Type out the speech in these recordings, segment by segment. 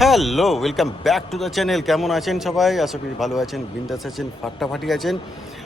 Hello welcome back to the channel কেমন আছেন সবাই? আশা করি ভালো আছেন বিন্দাস আছেন ফাটাফাটি আছেন।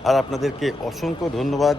আর আপনাদেরকে অসংখ্য ধন্যবাদ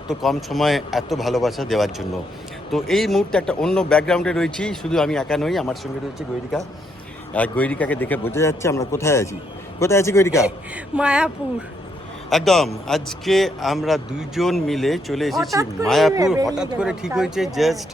এত কম সময়ে এত ভালোবাসা দেওয়ার জন্য। তো এই মুহূর্তে একটা অন্য ব্যাকগ্রাউন্ডে রয়েছি শুধু আমি একা নই আমার সঙ্গে রয়েছে গৈরিকা। আর গৈরিকাকে দেখে বোঝা যাচ্ছে আমরা কোথায় আছি। কোথায় আছি গৈরিকা? মায়াপুর। একদম আজকে আমরা দুইজন মিলে চলে এসেছি মায়াপুর। হঠাৎ করে ঠিক হয়েছে জাস্ট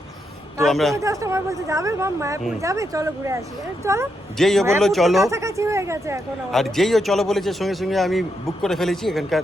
তো আমরা just বলছে যাবে মাম মায়াপুর যাবে চলো ঘুরে আসি। চলো। যেই ও বলল চলো। কাছাকাছি হয়ে গেছে এখন আর যেই ও চলো বলেছে সঙ্গে সঙ্গে আমি বুক করে ফেলেছি এখানকার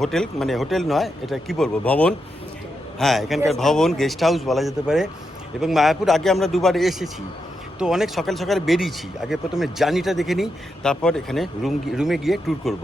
হোটেল মানে হোটেল নয় এটা কি বলব ভবন। হ্যাঁ এখানকার ভবন গেস্ট হাউস বলা যেতে পারে। এবং মায়াপুর আগে আমরা দুবার এসেছি। তো অনেক সকাল সকাল বেরিয়েছি। আগে প্রথমে জার্নিটা দেখে নিই তারপর এখানে রুম রুমে গিয়ে ট্যুর করব।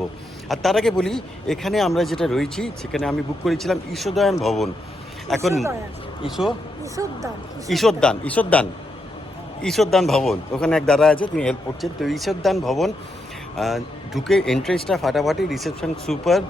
আর তার আগে বলি এখানে আমরা যেটা রয়েছি সেখানে আমি বুক করেছিলাম ঈশোদয়ন ভবন। এখন। ঈশো ঈশ্বরদান ঈশ্বরদান ঈশ্বরদান ভবন ওখানে এক দাদা আছে তিনি হেল্প করছেন। তো ঈশ্বরদান ভবন ঢুকে এন্ট্রেন্সটা ফাটাফাটি রিসেপশন সুপার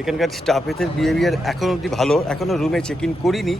এখানকার স্টাফেদের বিহেভিয়ার এখন অবধি ভালো এখনও রুমে চেক ইন করিনি।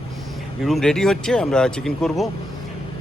রুম রেডি হচ্ছে আমরা চেক ইন করব।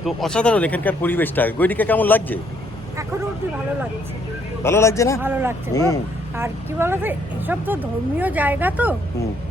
তো অসাধারণ এখানকার পরিবেশটা। গৈরিকা কেমন লাগছে? এখন অব্দি ভালো লাগছে। ভালো লাগছে না? ভালো লাগছে। হুম। আর কি বলতো এসব তো ধর্মীয় জায়গা তো।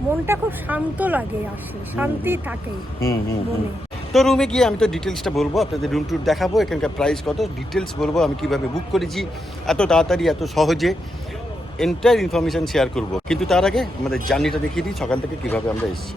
মনটা খুব শান্ত লাগে আসলে শান্তি থাকে হুম হুম হুম। মনে। তো রুমে গিয়ে আমি তো ডিটেলসটা বলব আপনাদের রুম টুর দেখাবো এখানকার প্রাইস কত ডিটেলস বলব আমি কীভাবে বুক করেছি এত তাড়াতাড়ি এত সহজে এন্টার ইনফরমেশন শেয়ার করব। কিন্তু তার আগে আমাদের জার্নিটা দেখিয়ে দিই সকাল থেকে কীভাবে আমরা এসেছি।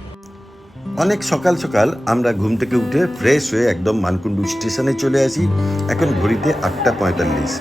অনেক সকাল সকাল আমরা ঘুম থেকে উঠে ফ্রেশ হয়ে একদম মানকুণ্ডু স্টেশনে চলে আসি। এখন ঘড়িতে আটটা পঁয়তাল্লিশ।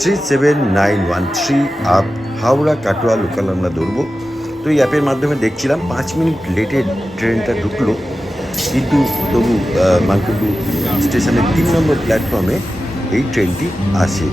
Three seven nine one three up Howrah Katwa local আমরা ধরবো। তো এই অ্যাপের মাধ্যমে দেখছিলাম পাঁচ মিনিট লেটে ট্রেনটা ঢুকলো। কিন্তু তবু আহ, স্টেশনের তিন নম্বর প্ল্যাটফর্মে এই ট্রেনটি আসে।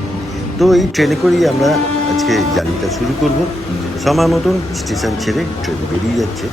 তো এই ট্রেনে করেই আমরা আজকে জার্নিটা শুরু করব। সময় মতন স্টেশন ছেড়ে ট্রেন বেরিয়ে যাচ্ছে।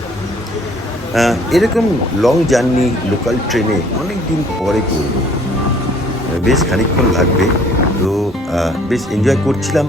এরকম লং জার্নি লোকাল ট্রেনে অনেক দিন পরে করব। বেশ খানিকক্ষণ লাগবে। তো বেশ এনজয় করছিলাম।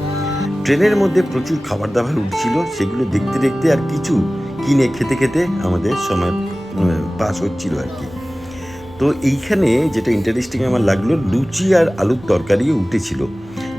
ট্রেনের মধ্যে প্রচুর খাবার দাবার উঠছিল, সেগুলো দেখতে দেখতে আর কিছু কিনে খেতে খেতে আমাদের সময় পাস হচ্ছিল আর কি। তো এইখানে যেটা ইন্টারেস্টিং আমার লাগল, লুচি আর আলুর তরকারিও উঠেছিল।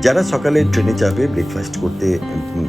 যারা সকালে ট্রেনে চাপে ব্রেকফাস্ট করতে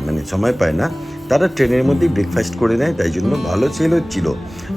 মানে সময় পায় না, তারা ট্রেনের মধ্যেই ব্রেকফাস্ট করে নেয়, তাই জন্য ভালো সেল হচ্ছিল।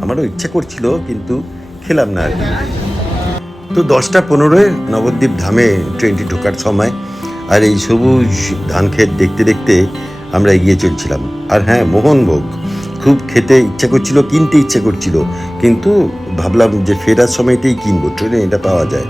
আমারও ইচ্ছা করছিল, কিন্তু খেলাম না আর কি। তো দশটা পনেরোয় নবদ্বীপ ধামে ট্রেনটি ঢোকার সময় আর এই সবুজ ধান ক্ষেত দেখতে দেখতে আমরা এগিয়ে চলছিলাম। আর হ্যাঁ মোহনভোগ খুব খেতে ইচ্ছা করছিল কিনতে ইচ্ছা করছিল কিন্তু ভাবলাম যে ফেরার সময়তেই কিনবো ট্রেনে এটা পাওয়া যায়।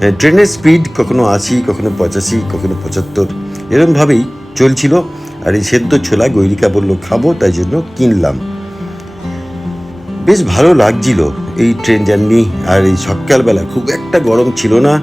হ্যাঁ, ট্রেনের স্পিড কখনো আশি কখনো পঁচাশি কখনো পঁচাত্তর এরমভাবেই চলছিল। আর এই সেদ্ধ ছোলা গৈরিকা বলল খাব তাই জন্য কিনলাম। বেশ ভালো লাগছিল এই ট্রেন জার্নি। আর এই সকালবেলা খুব একটা গরম ছিল না।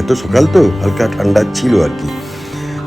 এত সকাল তো, হালকা ঠান্ডা ছিল আর কি।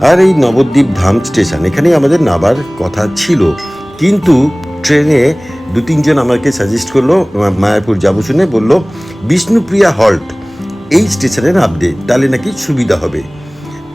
আর এই নবদ্বীপ ধাম স্টেশন, এখানেই আমাদের নাবার কথা ছিল। কিন্তু ট্রেনে দু তিনজন আমাকে সাজেস্ট করল মায়াপুর যাব শুনে বলল, বিষ্ণুপ্রিয়া হল্ট, এই স্টেশনে নামবে তাহলে নাকি সুবিধা হবে।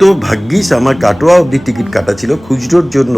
তো ভাগ্যিস আমার কাটোয়া অবধি টিকিট কাটা ছিল। খুচরোর জন্য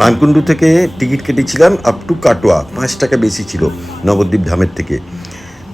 মানকুণ্ডু থেকে টিকিট কেটেছিলাম আপ টু কাটোয়া, পাঁচ টাকা বেশি ছিল নবদ্বীপ ধামের থেকে।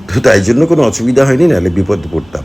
তো তাই জন্য কোনো অসুবিধা হয়নি, নাহলে বিপদে পড়তাম।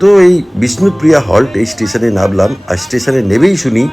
তো এই বিষ্ণুপ্রিয়া হল্ট এই স্টেশনে নামলাম, আর স্টেশনে নেবেই শুনি,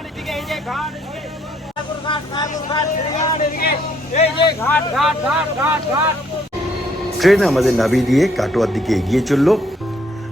ট্রেন আমাদের নামিয়ে দিয়ে কাটোয়ার দিকে এগিয়ে চলল,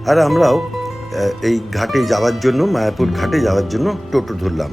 আর আমরাও এই ঘাটে যাওয়ার জন্য, মায়াপুর ঘাটে যাওয়ার জন্য টোটো ধরলাম।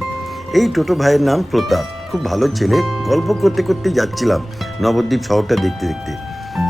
এই টোটো ভাইয়ের নাম প্রতাপ, খুব ভালো ছেলে, গল্প করতে করতে যাচ্ছিলাম, নবদ্বীপ শহরটা দেখতে দেখতে।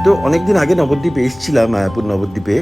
তো অনেকদিন আগে নবদ্বীপে এসেছিলাম, মায়াপুর নবদ্বীপে।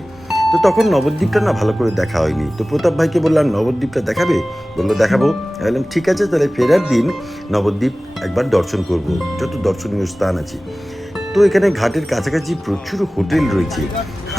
তো তখন নবদ্বীপটা না ভালো করে দেখা হয়নি। তো প্রতাপ ভাইকে বললাম নবদ্বীপটা দেখাবে? বলল, দেখাবো। বললাম, ঠিক আছে, তাহলে ফেরার দিন নবদ্বীপ একবার দর্শন করব। যত দর্শনীয় স্থান আছে। তো এখানে ঘাটের কাছাকাছি প্রচুর হোটেল রয়েছে।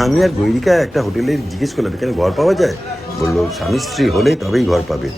আমি আর গৈরিকা একটা হোটেলে জিজ্ঞেস করলাম, এখানে ঘর পাওয়া যায়? বলল, স্বামী স্ত্রী হলে তবেই ঘর পাবে।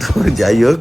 তো যাই হোক,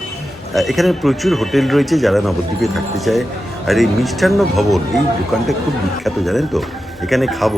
এখানে প্রচুর হোটেল রয়েছে যারা নবদ্বীপে থাকতে চায়। আর এই মিষ্টান্ন ভবন, এই দোকানটা খুব বিখ্যাত, জানেন তো? এখানে খাব।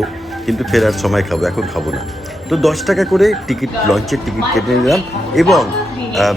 কিন্তু ফেরার সময় খাব, এখন খাব না। তো দশ টাকা করে টিকিট, লঞ্চের টিকিট কেটে নিলাম এবং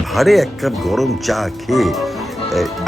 ভাড়ে এক কাপ গরম চা খেয়ে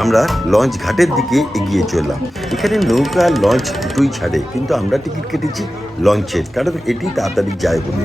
আমরা লঞ্চ ঘাটের দিকে এগিয়ে চললাম। এখানে নৌকা, লঞ্চ দুটোই ছাড়ে, কিন্তু আমরা টিকিট কেটেছি লঞ্চের, কারণ এটি তাড়াতাড়ি যায় বলে।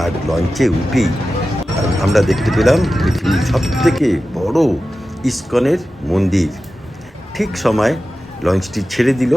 আর লঞ্চে উঠেই আমরা দেখতে পেলাম পৃথিবীর সব থেকে বড় ইস্কনের মন্দির। ঠিক সময় লঞ্চটি ছেড়ে দিল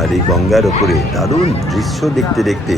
আর এই গঙ্গার ওপরে দারুণ দৃশ্য দেখতে দেখতে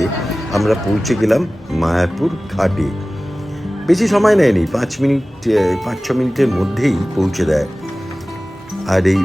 আমরা পৌঁছে গেলাম মায়াপুর ঘাটে। বেশি সময় নেয়নি, পাঁচ মিনিট পাঁচ ছ মিনিটের মধ্যেই পৌঁছে দেয়। আর এই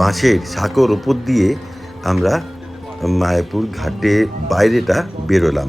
বাঁশের সাঁকোর ওপর দিয়ে আমরা মায়াপুর ঘাটে বাইরেটা বেরোলাম।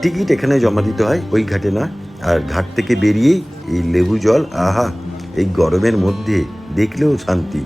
টিকিট এখানে জমা দিতে হয়, ওই ঘাটে না। আর ঘাট থেকে বেরিয়েই এই লেবু জল, আহা, এই গরমের মধ্যে দেখলেও শান্তি।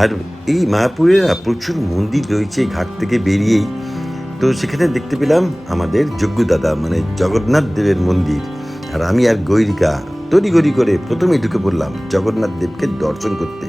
আর এই মায়াপুরে প্রচুর মন্দির রয়েছে ঘাট থেকে বেরিয়েই। তো সেখানে দেখতে পেলাম আমাদের যজ্ঞদাদা মানে জগন্নাথ দেবের মন্দির। আর আমি আর গৈরিকা তড়িঘড়ি করে প্রথমে ঢুকে পড়লাম জগন্নাথ দেবকে দর্শন করতে।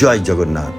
জয় জগন্নাথ।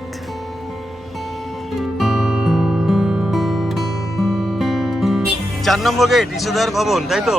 চার নম্বর গেট ইসোদার ভবন তাই তো?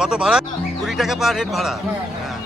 কত ভাড়া? কুড়ি টাকা পার হেড ভাড়া। হ্যাঁ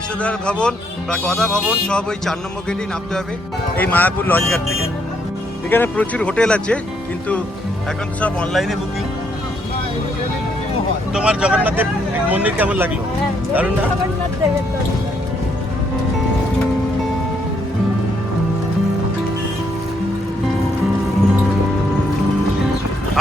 ইসোদার ভবন গদা ভবন, সব ওই চার নম্বর গেটেই নামতে হবে, এই মায়াপুর লঞ্চঘাট থেকে। এখানে প্রচুর হোটেল আছে, কিন্তু এখন তো সব অনলাইনে বুকিং তোমার জগন্নাথের মন্দির কেমন লাগল? দারুণ না।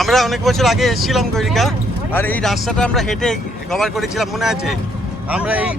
আমরা অনেক বছর আগে এসেছিলাম গৈরিকা, আর এই রাস্তাটা আমরা হেঁটে কভার করেছিলাম, মনে আছে? আমরা এই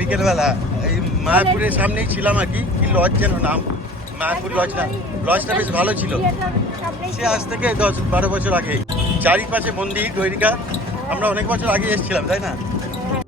বিকেলবেলা। এই মায়াপুরের সামনেই ছিলাম আর কি। কি লজ যেন নাম? মায়াপুর লজ না লজটা বেশ ভালো ছিল। সে আজ থেকে দশ বারো বছর আগে। চারিপাশে মন্দির গৈরিকা আমরা অনেক বছর আগে এসেছিলাম তাই না?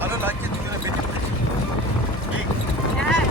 ভালো লাগছে দুজনে বেঁচে পড়েছি কি? হ্যাঁ,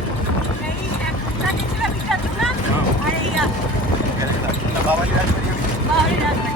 বাবালি রাজবাড়ি রাস্তা।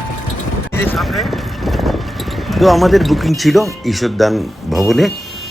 এই সামনে তো আমাদের বুকিং ছিল ঈশ্বরদান ভবনে,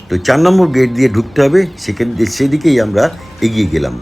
তো চার নম্বর গেট দিয়ে ঢুকতে হবে, সেখানে সেদিকেই আমরা এগিয়ে গেলাম।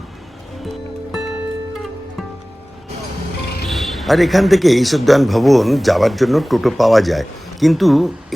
আর এখান থেকে ঈশ্বরদান ভবন যাওয়ার জন্য টোটো পাওয়া যায়, কিন্তু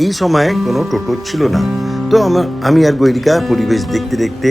এই সময় কোনো টোটো ছিল না। তো আমার আমি আর গৈরিকা পরিবেশ দেখতে দেখতে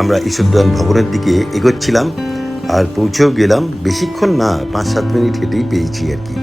আমরা ঈশ্বরদান ভবনের দিকে এগোচ্ছিলাম আর পৌঁছেও গেলাম। বেশিক্ষণ না, পাঁচ সাত মিনিট হেঁটেই পেয়েছি আর কি।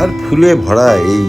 আর ফুলে ভরা এই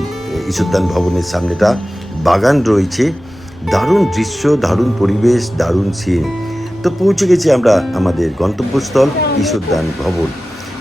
ঈশ্বরদান ভবনের সামনেটা বাগান রয়েছে। দারুণ দৃশ্য, দারুণ পরিবেশ, দারুণ সিন তো পৌঁছে গেছি আমরা আমাদের গন্তব্যস্থল, ঈশ্বরদান ভবন।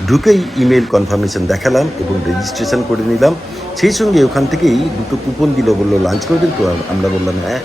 ঢুকেই ইমেল কনফার্মেশন দেখালাম এবং রেজিস্ট্রেশন করে নিলাম। সেই সঙ্গে ওখান থেকেই দুটো কুপন দিল, বলল লাঞ্চ করে করবেন তো? আমরা বললাম হ্যাঁ।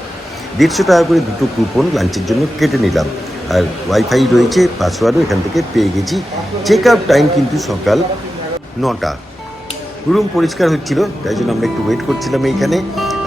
দেড়শো টাকা করে দুটো কুপন লাঞ্চের জন্য কেটে নিলাম। আর ওয়াইফাই রয়েছে পাসওয়ার্ডও এখান থেকে পেয়ে গেছি। চেক আউট টাইম কিন্তু সকাল নটা। রুম পরিষ্কার হচ্ছিল তাই জন্য আমরা একটু ওয়েট করছিলাম এইখানে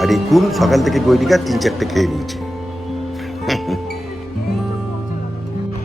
আর এই কুল সকাল থেকে বইটিকা তিন চারটে খেয়ে নিয়েছে।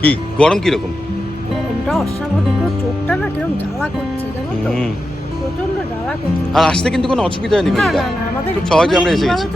কি গরম কীরকম? গরমটা অস্বাভাবিক চোখটা না জ্বালা করছে জানো তো? প্রচণ্ড জ্বালা করছে। আর আসতে কিন্তু কোনো অসুবিধা নেই না আমাদের খুব সহজে আমরা মানে এসে কি গেছি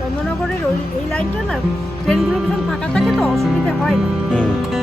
চন্দ্রনগরের ওই এই লাইনটা না ট্রেনগুলো ভীষণ ফাঁকা থাকে তো অসুবিধা হয় না।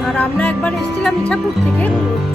আর আমরা একবার এসেছিলাম ইছাপুর থেকে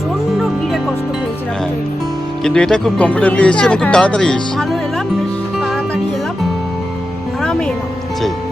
প্রচণ্ড ভিড়ে কষ্ট পেয়েছিলাম হ্যাঁ। ট্রেনে। কিন্তু এটা খুব কমফোর্টেবলি এসেছে এবং খুব হ্যাঁ, তাড়াতাড়ি এসেছে। ভালো এলাম বেশ তাড়াতাড়ি এলাম আরামে এলাম।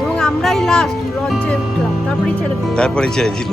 এবং আমরাই লাস্ট লঞ্চে উঠলাম তারপরেই ছেড়ে দিলাম। তারপরে ছেড়েছিল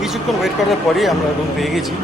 কিছুক্ষণ ওয়েট করার পরেই আমরা রুম পেয়ে গেছি।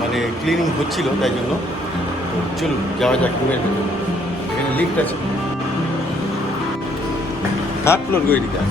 মানে ক্লিনিং হচ্ছিল তাই জন্য। চলুন যাওয়া যাক রুমের ভেতরে। এখানে লিফট আছে। Third floor Gairika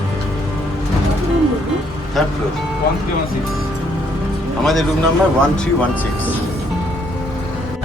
third floor আমাদের room number one three one six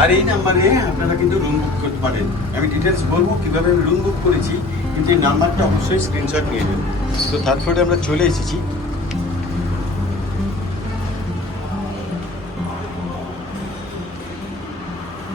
আর এই নাম্বারে আপনারা কিন্তু রুম বুক করতে পারেন। আমি ডিটেলস বলব কীভাবে আমি রুম বুক করেছি, কিন্তু এই নাম্বারটা অবশ্যই স্ক্রিনশট নিয়ে নেবেন। তো থার্ড ফ্লোরে আমরা চলে এসেছি।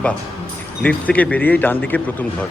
বাহ লিফট থেকে বেরিয়েই ডান দিকে প্রথম ঘর।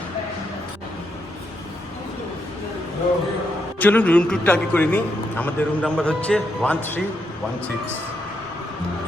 চলুন রুম টুরটা আগে করে নিই। আমাদের রুম নাম্বার হচ্ছে ওয়ান থ্রি ওয়ান সিক্স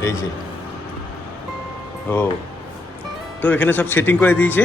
এই যে। ও। তো এখানে সব সেটিং করে দিয়েছে।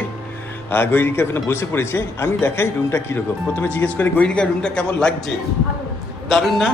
আর গৈরিকা ওখানে বসে পড়েছে। আমি দেখাই রুমটা কীরকম। প্রথমে জিজ্ঞেস করে গৈরিকা রুমটা কেমন লাগছে? দারুণ না?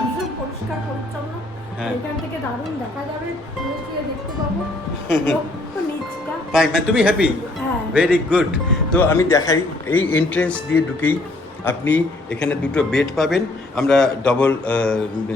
হ্যাঁ। এখান থেকে দারুণ দেখা যাবে। শুয়ে শুয়ে দেখতে পাবো? লোক তো নিচটা। ফাইন মানে তুমি হ্যাপি হ্যাঁ। ভেরি গুড তো আমি দেখাই এই এন্ট্রেন্স দিয়ে ঢুকেই আপনি এখানে দুটো বেড পাবেন। আমরা ডবল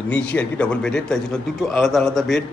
নিয়েছি আর কি ডবল বেডের তাই জন্য দুটো আলাদা আলাদা বেড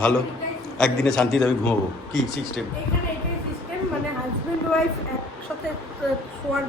ভালো। একদিনে শান্তিতে আমি ঘুমাবো। কি সিস্টেম সিস্টেম মানে হাজবেন্ড ওয়াইফ একসাথে শোয়ার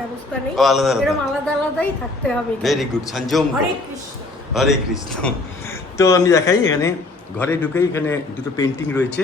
ব্যবস্থা নেই। আলাদা আলাদা। এরকম আলাদা আলাদাই থাকতে হবে ভেরি গুড সঞ্জম হরে কৃষ্ণ। হরে কৃষ্ণ। তো আমি দেখাই এখানে ঘরে ঢুকেই এখানে দুটো পেন্টিং রয়েছে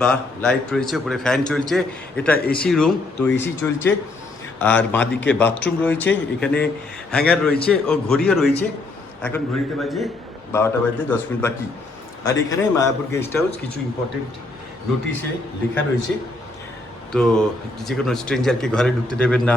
বা লাইট রয়েছে উপরে ফ্যান চলছে। এটা এসি রুম তো এসি চলছে। আর বাঁদিকে বাথরুম রয়েছে এখানে হ্যাঙ্গার রয়েছে ও ঘড়িও রয়েছে। এখন ঘড়িতে বাজে বারোটা বাজে দশ মিনিট বাকি। আর এখানে মায়াপুর গেস্ট হাউস কিছু ইম্পর্টেন্ট নোটিশে লেখা রয়েছে। তো যে কোনো স্ট্রেঞ্জারকে ঘরে ঢুকতে দেবেন না।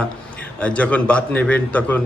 যখন বাত নেবেন, তখন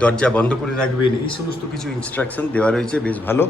দরজা বন্ধ করে রাখবেন। এই সমস্ত কিছু ইনস্ট্রাকশন দেওয়া রয়েছে, বেশ ভালো।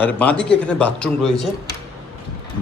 আর বাঁদিকে এখানে বাথরুম রয়েছে।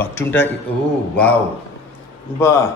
বাথরুমটা ও ওয়াও বাহ!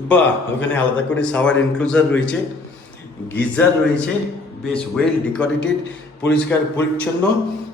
বাহ! ওখানে আলাদা করে শাওয়ার এনক্লোজার রয়েছে। গিজার রয়েছে। বেশ ওয়েল ডেকোরেটেড পরিষ্কার, পরিচ্ছন্ন।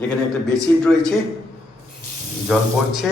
এখানে একটা বেসিন রয়েছে, জল পড়ছে।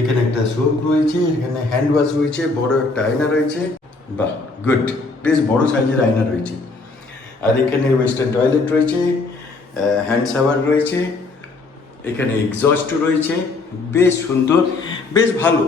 এখানে একটা সোপ রয়েছে, এখানে হ্যান্ড ওয়াশ রয়েছে, বড় একটা আয়না রয়েছে। বাহ, গুড, বেশ বড় সাইজের আয়না রয়েছে। আর এখানে ওয়েস্টার্ন টয়লেট রয়েছে হ্যান্ড শাওয়ার রয়েছে, এখানে এক্সস্ট রয়েছে, বেশ সুন্দর, বেশ ভালো।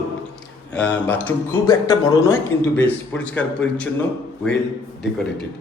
বাথরুম খুব একটা বড় নয়, কিন্তু বেশ পরিষ্কার, পরিচ্ছন্ন ওয়েল ডেকোরেটেড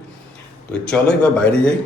তো চলো এবার বাইরে যাই।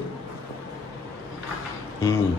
হুম।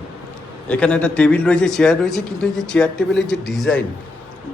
এখানে একটা টেবিল রয়েছে, চেয়ার রয়েছে, কিন্তু এই যে চেয়ার টেবিলের যে ডিজাইন,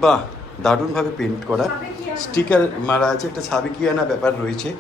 বাহ, দারুণভাবে পেন্ট করা। স্টিকার মারা আছে, একটা সাবেকিয়ানা ব্যাপার রয়েছে।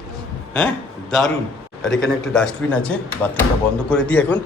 হ্যাঁ? দারুণ। আর এখানে একটা ডাস্টবিন আছে, বাথরুমটা বন্ধ করে দিই এখন।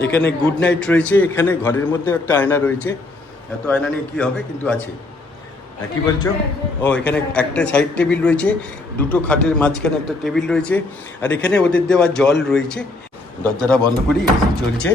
এখানে গুড নাইট রয়েছে, এখানে ঘরের মধ্যে একটা আয়না রয়েছে। এত আয়না নিয়ে কী হবে, কিন্তু আছে। হ্যাঁ কী বলছো? ও, এখানে একটা সাইড টেবিল রয়েছে, দুটো খাটের মাঝখানে একটা টেবিল রয়েছে। আর এখানে ওদের দেওয়া জল রয়েছে। দরজাটা বন্ধ করি, এসি চলছে।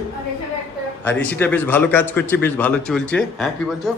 আর এসিটা বেশ ভালো কাজ করছে, বেশ ভালো চলছে। হ্যাঁ কি বলছো?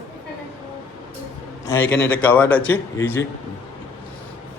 হ্যাঁ এখানে একটা কাওয়ার্ড আছে, এই যে।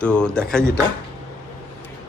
তো দেখাই এটা।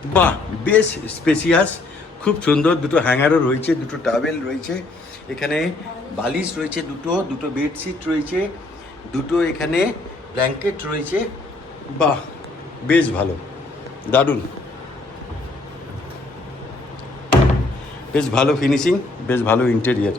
বাহ, বেশ স্পেসিয়াস খুব সুন্দর, দুটো হ্যাঙ্গারও রয়েছে, দুটো টাওয়েল রয়েছে। এখানে বালিশ রয়েছে দুটো দুটো বেডশিট রয়েছে, দুটো এখানে ব্ল্যাঙ্কেট রয়েছে। বাহ, বেশ ভালো। দারুণ। বেশ ভালো ফিনিশিং বেশ ভালো ইন্টেরিয়ার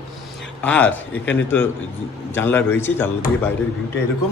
আর এখানে তো জানলা রয়েছে, জানলা দিয়ে বাইরের ভিউটা এরকম।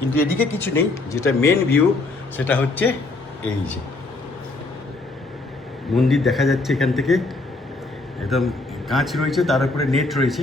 কিন্তু এদিকে কিছু নেই, যেটা মেন ভিউ সেটা হচ্ছে এই যে। মন্দির দেখা যাচ্ছে এখান থেকে। একদম কাঁচ রয়েছে, তার উপরে নেট রয়েছে।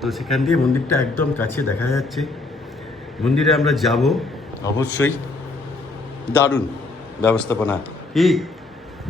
তো সেখান দিয়ে মন্দিরটা একদম কাছে দেখা যাচ্ছে। মন্দিরে আমরা যাব। অবশ্যই। দারুণ ব্যবস্থাপনা। কি?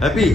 হ্যাপি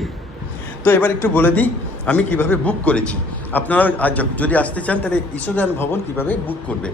তো এবার একটু বলে দিই আমি কীভাবে বুক করেছি? আপনারা আজ যদি আসতে চান তাহলে ঈশ্বরদান ভবন কীভাবে বুক করবে?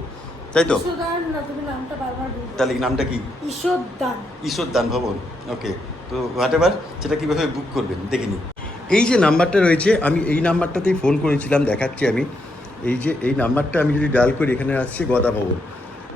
তাই তো? তাহলে নামটা কি? ঈশ্বরদান ঈশ্বরদান ভবন ওকে। তো হোয়াট এভার সেটা কীভাবে বুক করবেন? দেখে নিন। এই যে নাম্বারটা রয়েছে আমি এই নাম্বারটাতেই ফোন করেছিলাম দেখাচ্ছি আমি। এই যে এই নাম্বারটা আমি যদি ডায়াল করি এখানে আসছে গদা ভবন।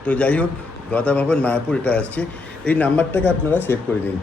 তো যাই হোক গদা ভবন মায়াপুর এটা আসছে। এই নাম্বারটাকে আপনারা সেভ করে নিন।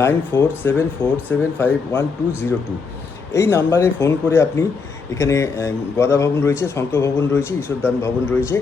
Nine four seven four seven five one two zero two এই নাম্বারে ফোন করে আপনি এখানে গদা ভবন রয়েছে, শঙ্কর ভবন রয়েছে, ঈশ্বরদান ভবন রয়েছে।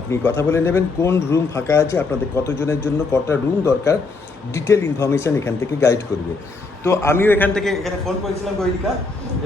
আপনি কথা বলে নেবেন, কোন রুম ফাঁকা আছে, আপনাদের কতজনের জন্য কটা রুম দরকার ডিটেল ইনফরমেশান এখান থেকে গাইড করবে। তো আমিও এখান থেকে, এখানে ফোন করেছিলাম গৈরিকা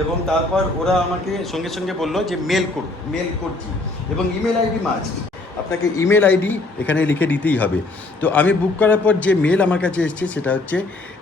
এবং তারপর ওরা আমাকে সঙ্গে সঙ্গে বলল যে মেল কর মেল করছি, এবং ইমেল আইডি মাস্ট আপনাকে ইমেল আইডি এখানে লিখে দিতেই হবে। তো আমি বুক করার পর যে মেল আমার কাছে এসছে সেটা হচ্ছে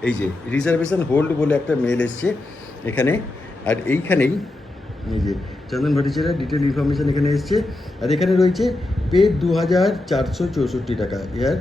এই যে রিজার্ভেশন হোল্ড বলে একটা মেল এসছে এখানে। আর এইখানেই এই যে চন্দন ভট্টাচার্য ডিটেল ইনফরমেশন এখানে এসছে। আর এখানে রয়েছে পে দু হাজার চারশো চৌষট্টি টাকা ইয়ার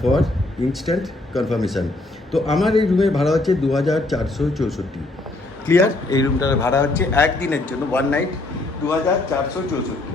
ফর ইনস্ট্যান্ট কনফার্মেশন তো আমার এই রুমের ভাড়া হচ্ছে দু হাজার চারশো চৌষট্টি। ক্লিয়ার এই রুমটার ভাড়া হচ্ছে একদিনের জন্য ওয়ান নাইট দু হাজার চারশো চৌষট্টি।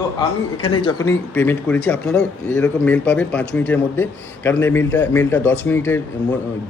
তো আমি এখানে যখনই পেমেন্ট করেছি, আপনারাও এরকম মেল পাবেন পাঁচ মিনিটের মধ্যে। কারণ এই মেলটা মেলটা দশ মিনিটের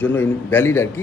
জন্য ভ্যালিড আর কি।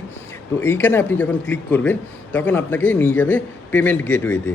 তো এইখানে আপনি যখন ক্লিক করবেন, তখন আপনাকে নিয়ে যাবে পেমেন্ট গেটওয়েতে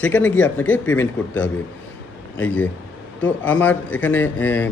সেখানে গিয়ে আপনাকে পেমেন্ট করতে হবে। এই যে, তো আমার এখানে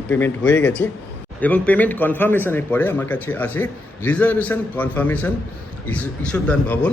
পেমেন্ট হয়ে গেছে। এবং পেমেন্ট কনফার্মেশনের পরে আমার কাছে আসে রিজার্ভেশন কনফার্মেশন ঈশ্বরদান ভবন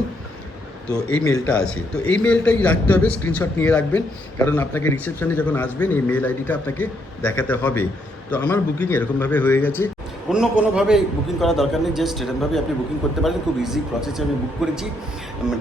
তো এই মেলটা আছে। তো এই মেলটাই রাখতে হবে স্ক্রিনশট নিয়ে রাখবেন। কারণ আপনাকে রিসেপশনে যখন আসবেন, এই মেল আইডিটা আপনাকে দেখাতে হবে। তো আমার বুকিং এরকমভাবে হয়ে গেছে। অন্য কোনোভাবে বুকিং করার দরকার নেই জাস্ট এরকমভাবে আপনি বুকিং করতে পারেন। খুব ইজি প্রসেসে আমি বুক করেছি।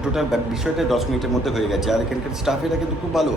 টোটাল বিষয়টা দশ মিনিটের মধ্যে হয়ে গেছে। আর এখানকার স্টাফেরা কিন্তু খুব ভালো।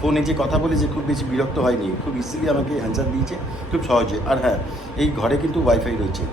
ফোনে যে কথা বলে যে খুব বেশি বিরক্ত হয়নি, খুব ইজিলি আমাকে অ্যান্সার দিয়েছে। খুব সহজে। আর হ্যাঁ এই ঘরে কিন্তু ওয়াইফাই রয়েছে,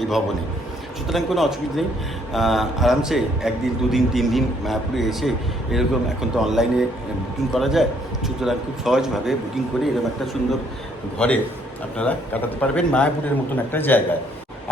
এই ভবনে। সুতরাং কোনো অসুবিধা নেই। আরামসে একদিন, দুদিন তিন দিন মায়াপুরে এসে এরকম এখন তো অনলাইনে বুকিং করা যায়। সুতরাং খুব সহজভাবে বুকিং করে এরকম একটা সুন্দর ঘরে আপনারা কাটাতে পারবেন মায়াপুরের মতন একটা জায়গায়।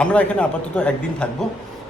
আমরা এখানে আপাতত একদিন থাকব,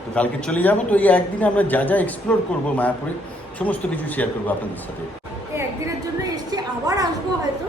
তো কালকে চলে যাব, তো এই একদিনে আমরা যা যা এক্সপ্লোর করব মায়াপুরে, সমস্ত কিছু শেয়ার করব আপনাদের সাথে। একদিনের জন্য এসছি, আবার আসব হয়তো,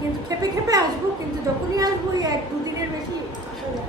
কিন্তু খেপে খেপে আসব, কিন্তু যখনই আসব এই এক, দুদিনের বেশি।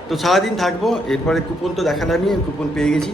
তো সারাদিন থাকব এরপরে কুপন তো দেখালামই আমি কুপন পেয়ে গেছি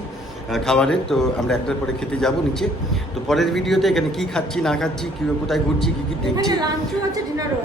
খাবারের তো আমরা একটার পরে খেতে যাব নিচে। তো পরের ভিডিওতে এখানে কি খাচ্ছি না খাচ্ছি কি কোথায় ঘুরছি কী কী দেখছি।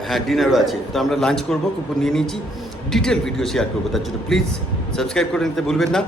হ্যাঁ ডিনারও আছে। তো আমরা লাঞ্চ করব কুপন নিয়ে নিয়েছি। ডিটেল ভিডিও শেয়ার করব তার জন্য প্লিজ সাবস্ক্রাইব করে নিতে ভুলবেন না।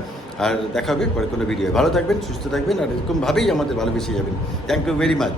আর দেখা হবে পরে কোনো ভিডিও ভালো থাকবেন সুস্থ থাকবেন আর এরকমভাবেই আমাদের ভালোবেসে যাবেন। থ্যাংক ইউ ভেরি মাচ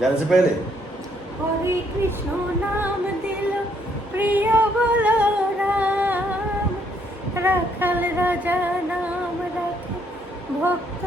জানা সে পেলে? হরে কৃষ্ণ নাম দিল প্রিয় বলো। রাখাল রাজা নাম রাখে ভক্ত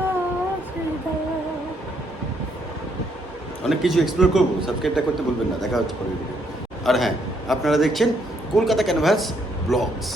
অনেক কিছু এক্সপ্লোর করব সাবস্ক্রাইবটা করতে বলবেন না, দেখা হচ্ছে পরের ভিডিও আর হ্যাঁ আপনারা দেখছেন কলকাতা ক্যানভাস ব্লগস